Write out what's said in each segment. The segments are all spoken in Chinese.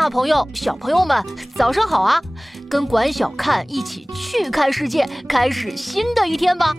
大朋友、小朋友们，早上好啊！跟管小看一起去看世界，开始新的一天吧。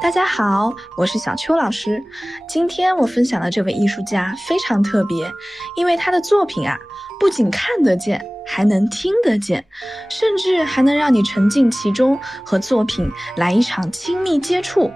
大家好，我是小邱老师。今天我分享的这位艺术家非常特别，因为他的作品啊，不仅看得见，还能听得见，甚至还能让你沉浸其中，和作品来一场亲密接触。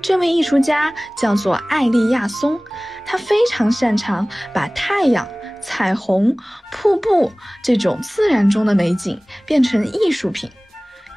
这位艺术家叫做艾利亚松，他非常擅长把太阳、彩虹、瀑布这种自然中的美景变成艺术品。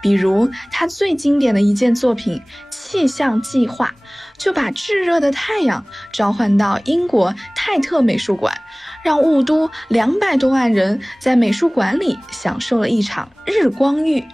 比如，他最经典的一件作品《气象计划》，就把炙热的太阳召唤到英国泰特美术馆，让雾都两百多万人在美术馆里享受了一场日光浴。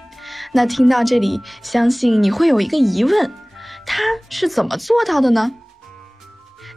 那听到这里，相信你会有一个疑问：他是怎么做到的呢？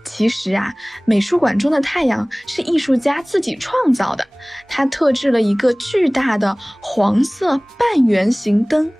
其实啊，美术馆中的太阳是艺术家自己创造的。他特制了一个巨大的黄色半圆形灯，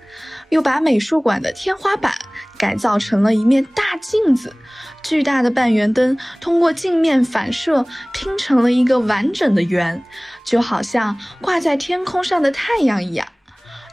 又把美术馆的天花板改造成了一面大镜子。巨大的半圆灯通过镜面反射拼成了一个完整的圆，就好像挂在天空上的太阳一样。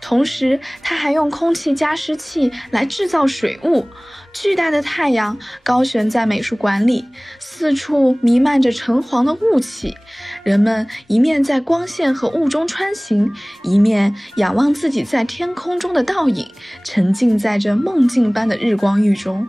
同时，他还用空气加湿器来制造水雾。巨大的太阳高悬在美术馆里，四处弥漫着橙黄的雾气。人们一面在光线和雾中穿行，一面仰望自己在天空中的倒影，沉浸在这梦境般的日光浴中。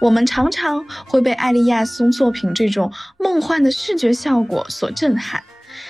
我们常常会被艾利亚松作品这种梦幻的视觉效果所震撼。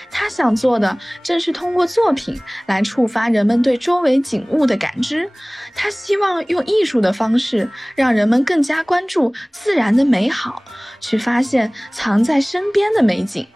他想做的正是通过作品来触发人们对周围景物的感知。他希望用艺术的方式，让人们更加关注自然的美好，去发现藏在身边的美景。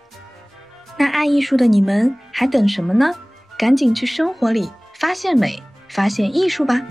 那爱艺术的你们还等什么呢？赶紧去生活里发现美，发现艺术吧！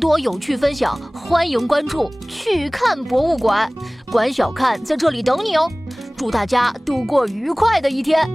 多有趣分享，欢迎关注“去看博物馆”。管小看在这里等你哦。祝大家度过愉快的一天。